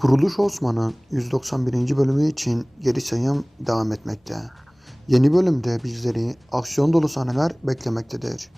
Kuruluş Osman'ın 191. bölümü için geri sayım devam etmekte. Yeni bölümde bizleri aksiyon dolu sahneler beklemektedir.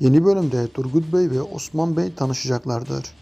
Yeni bölümde Turgut Bey ve Osman Bey tanışacaklardır.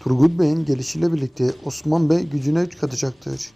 Turgut Bey'in gelişiyle birlikte Osman Bey gücüne katacaktır.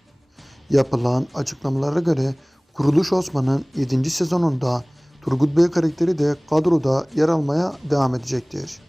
Yapılan açıklamalara göre Kuruluş Osman'ın 7. sezonunda Turgut Bey karakteri de kadroda yer almaya devam edecektir.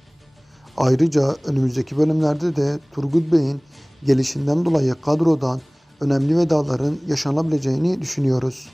Ayrıca önümüzdeki bölümlerde de Turgut Bey'in gelişinden dolayı kadrodan önemli vedaların yaşanabileceğini düşünüyoruz.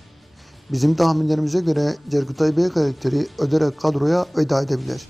Bizim tahminlerimize göre Cerkutay Bey karakteri öderek kadroya veda edebilir.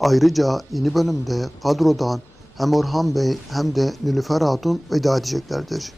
Ayrıca yeni bölümde kadrodan hem Orhan Bey hem de Nilüfer Hatun veda edeceklerdir.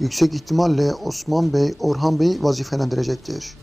Yüksek ihtimalle Osman Bey Orhan Bey vazifelendirecektir.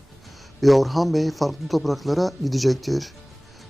Ve Orhan Bey farklı topraklara gidecektir.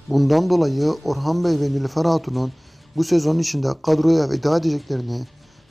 Bundan dolayı Orhan Bey ve Nilüfer Hatun'un bu sezon içinde kadroya veda edeceklerini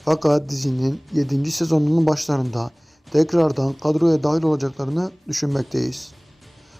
fakat dizinin 7. sezonunun başlarında tekrardan kadroya dahil olacaklarını düşünmekteyiz.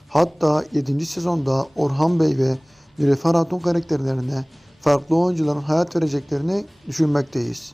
Hatta 7. sezonda Orhan Bey ve Nilüfer Hatun karakterlerine farklı oyuncuların hayat vereceklerini düşünmekteyiz.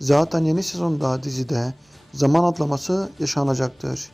Zaten yeni sezonda dizide zaman atlaması yaşanacaktır.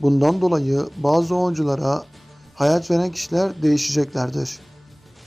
Bundan dolayı bazı oyunculara hayat veren kişiler değişeceklerdir.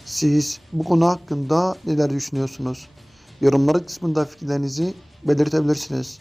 Siz bu konu hakkında neler düşünüyorsunuz? Yorumlar kısmında fikirlerinizi belirtebilirsiniz.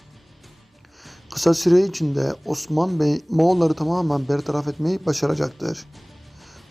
Kısa süre içinde Osman Bey Moğolları tamamen bertaraf etmeyi başaracaktır.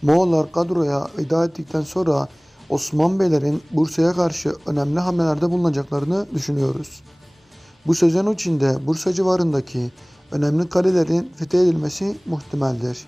Moğollar kadroya veda ettikten sonra Osman Beylerin Bursa'ya karşı önemli hamlelerde bulunacaklarını düşünüyoruz. Bu sezon içinde Bursa civarındaki önemli kalelerin fethedilmesi muhtemeldir.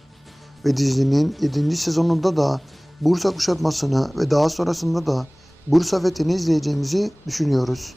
Ve dizinin 7. sezonunda da Bursa kuşatmasını ve daha sonrasında da Bursa fethini izleyeceğimizi düşünüyoruz.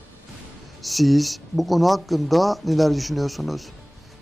Siz bu konu hakkında neler düşünüyorsunuz?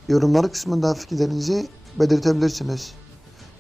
Yorumlar kısmında fikirlerinizi belirtebilirsiniz.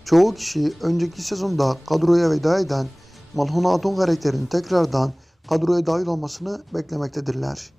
Çoğu kişi önceki sezonda kadroya veda eden Malhun Hatun karakterinin tekrardan kadroya dahil olmasını beklemektedirler.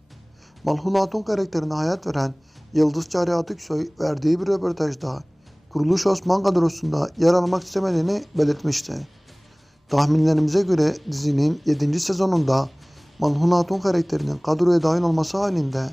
Malhun Hatun karakterine hayat veren Yıldız Çare Atıksoy verdiği bir röportajda Kuruluş Osman kadrosunda yer almak istemediğini belirtmişti. Tahminlerimize göre dizinin 7. sezonunda Malhun Hatun karakterinin kadroya dahil olması halinde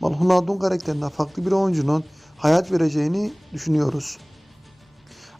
Malhun Hatun karakterine farklı bir oyuncunun hayat vereceğini düşünüyoruz.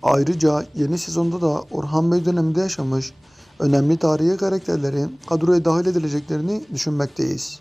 Ayrıca yeni sezonda da Orhan Bey döneminde yaşamış önemli tarihi karakterlerin kadroya dahil edileceklerini düşünmekteyiz.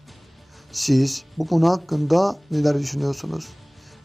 Siz bu konu hakkında neler düşünüyorsunuz?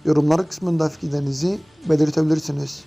Yorumlar kısmında fikirlerinizi belirtebilirsiniz.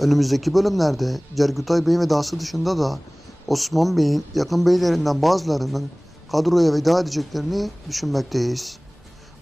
Önümüzdeki bölümlerde Cergutay Bey'in vedası dışında da Osman Bey'in yakın beylerinden bazılarının kadroya veda edeceklerini düşünmekteyiz.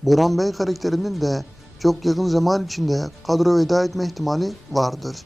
Boran Bey karakterinin de çok yakın zaman içinde kadroya veda etme ihtimali vardır.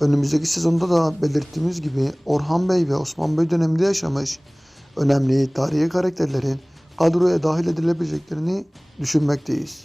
Önümüzdeki sezonda da belirttiğimiz gibi Orhan Bey ve Osman Bey döneminde yaşamış önemli tarihi karakterlerin kadroya dahil edilebileceklerini düşünmekteyiz.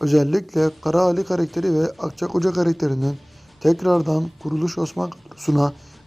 Özellikle Kara Ali karakteri ve Akçakoca karakterinin tekrardan Kuruluş Osman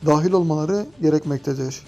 dahil olmaları gerekmektedir.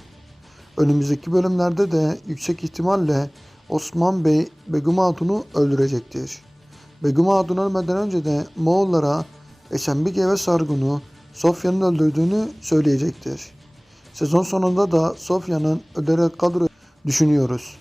Önümüzdeki bölümlerde de yüksek ihtimalle Osman Bey Begüm Hatun'u öldürecektir. Begüm Hatun ölmeden önce de Moğollara Esenbike ve Sargun'u Sofya'nın öldürdüğünü söyleyecektir. Sezon sonunda da Sofya'nın öderek kadro düşünüyoruz.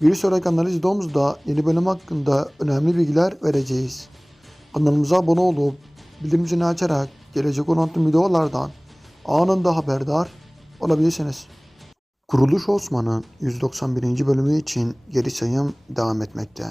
Bir sonraki analiz videomuzda yeni bölüm hakkında önemli bilgiler vereceğiz. Kanalımıza abone olup bildirim zilini açarak gelecek olan tüm videolardan anında haberdar olabilirsiniz. Kuruluş Osman'ın 191. bölümü için geri sayım devam etmekte.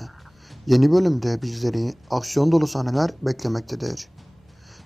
Yeni bölümde bizleri aksiyon dolu sahneler beklemektedir.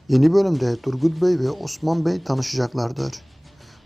Yeni bölümde Turgut Bey ve Osman Bey tanışacaklardır.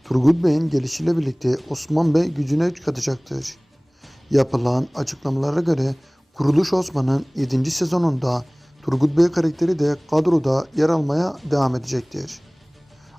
Turgut Bey'in gelişiyle birlikte Osman Bey gücüne güç katacaktır. Yapılan açıklamalara göre Kuruluş Osman'ın 7. sezonunda Turgut Bey karakteri de kadroda yer almaya devam edecektir.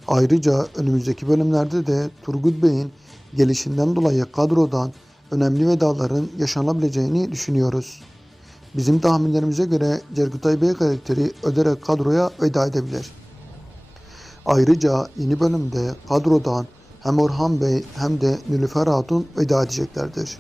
Ayrıca önümüzdeki bölümlerde de Turgut Bey'in gelişinden dolayı kadrodan önemli vedaların yaşanabileceğini düşünüyoruz. Bizim tahminlerimize göre Cerkutay Bey karakteri öderek kadroya veda edebilir. Ayrıca yeni bölümde kadrodan hem Orhan Bey hem de Nilüfer Hatun veda edeceklerdir.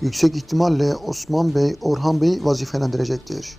Yüksek ihtimalle Osman Bey Orhan Bey vazifelendirecektir.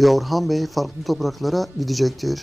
Ve Orhan Bey farklı topraklara gidecektir.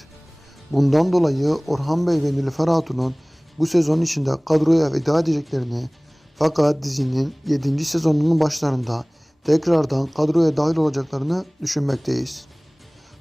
Bundan dolayı Orhan Bey ve Nilüfer Hatun'un bu sezon içinde kadroya veda edeceklerini Fakat dizinin 7. sezonunun başlarında tekrardan kadroya dahil olacaklarını düşünmekteyiz.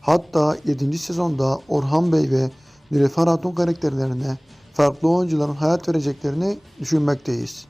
Hatta 7. sezonda Orhan Bey ve Nilüfer Hatun karakterlerine farklı oyuncuların hayat vereceklerini düşünmekteyiz.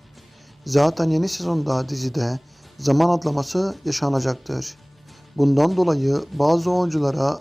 Zaten yeni sezonda dizide zaman atlaması yaşanacaktır. Bundan dolayı bazı oyunculara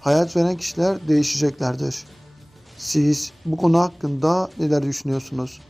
hayat veren kişiler değişeceklerdir. Siz bu konu hakkında neler düşünüyorsunuz?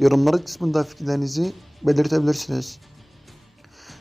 Yorumlar kısmında fikirlerinizi belirtebilirsiniz.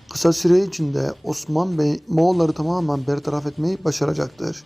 Kısa süre içinde Osman Bey Moğolları tamamen bertaraf etmeyi başaracaktır.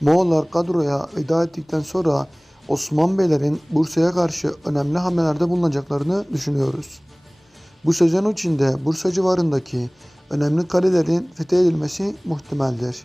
Moğollar kadroya veda ettikten sonra Osman Beylerin Bursa'ya karşı önemli hamlelerde bulunacaklarını düşünüyoruz. Bu sezon içinde Bursa civarındaki önemli kalelerin fethedilmesi muhtemeldir.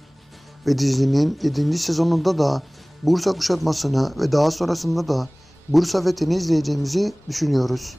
Ve dizinin 7. sezonunda da Bursa kuşatmasını ve daha sonrasında da Bursa fethini izleyeceğimizi düşünüyoruz.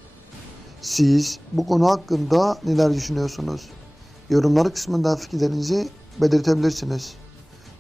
Siz bu konu hakkında neler düşünüyorsunuz? Yorumlar kısmında fikirlerinizi belirtebilirsiniz.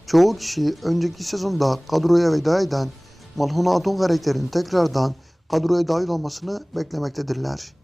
Çoğu kişi önceki sezonda kadroya veda eden Malhun Hatun karakterinin tekrardan kadroya dahil olmasını beklemektedirler.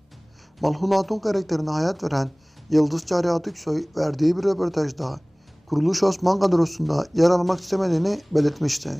Malhun Hatun karakterine hayat veren Yıldız Çağrı Atıksoy verdiği bir röportajda Kuruluş Osman kadrosunda yer almak istemediğini belirtmişti.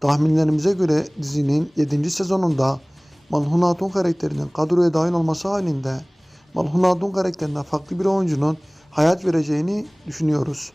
Tahminlerimize göre dizinin 7. sezonunda Malhun Hatun karakterinin kadroya dahil olması halinde Malhun Hatun karakterine farklı bir oyuncunun hayat vereceğini düşünüyoruz.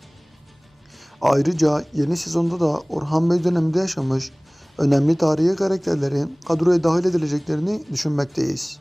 Ayrıca yeni sezonda da Orhan Bey döneminde yaşamış önemli tarihi karakterlerin kadroya dahil edileceklerini düşünmekteyiz.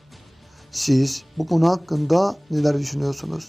Siz bu konu hakkında neler düşünüyorsunuz?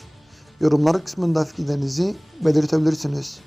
Yorumlar kısmında fikirlerinizi belirtebilirsiniz.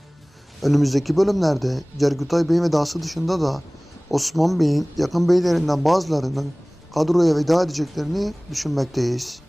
Önümüzdeki bölümlerde Cergutay Bey'in vedası dışında da Osman Bey'in yakın beylerinden bazılarının kadroya veda edeceklerini düşünmekteyiz.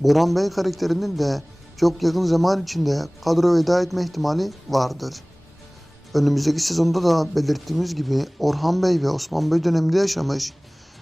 Boran Bey karakterinin de çok yakın zaman içinde kadroya veda etme ihtimali vardır. Önümüzdeki sezonda da belirttiğimiz gibi Orhan Bey ve Osman Bey döneminde yaşamış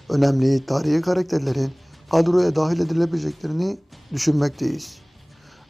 önemli tarihi karakterlerin kadroya dahil edilebileceklerini düşünmekteyiz.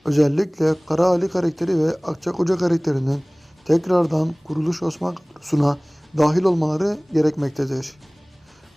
Özellikle Kara Ali karakteri ve Akçakoca karakterinin tekrardan Kuruluş Osman kadrosuna dahil olmaları gerekmektedir.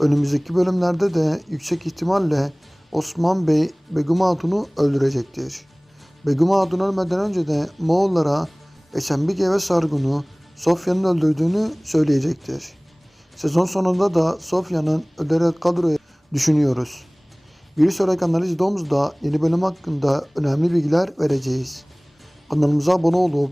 Önümüzdeki bölümlerde de yüksek ihtimalle Osman Bey Begüm Hatun'u öldürecektir. Begüm Hatun ölmeden önce de Moğollara Esenbike ve Sargun'u Sofya'nın öldürdüğünü söyleyecektir. Sezon sonunda da Sofya'nın ölerek kadroya düşünüyoruz. Bir sonraki analiz videomuzda yeni bölüm hakkında önemli bilgiler vereceğiz. Kanalımıza abone olup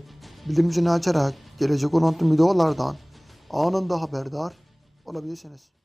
bildirim zilini açarak gelecek olan tüm videolardan anında haberdar olabilirsiniz.